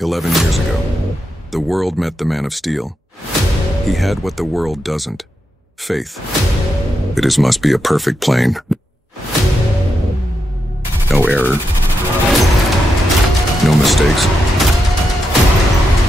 Eleven years ago, the world met the Man of Steel. He had what the world doesn't faith. It is must be a perfect plane. No error. No mistakes.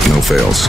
No fails.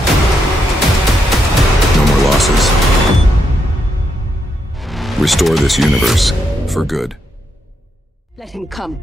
No more losses. Restore this universe for good. Let him come.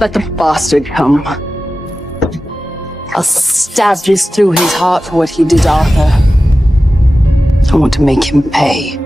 Let the bastard come. I'll stab this through his heart for what he did, Arthur. I want to make him pay.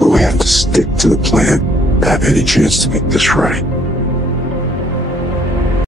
But we have to stick to the plan to have any chance to make this right.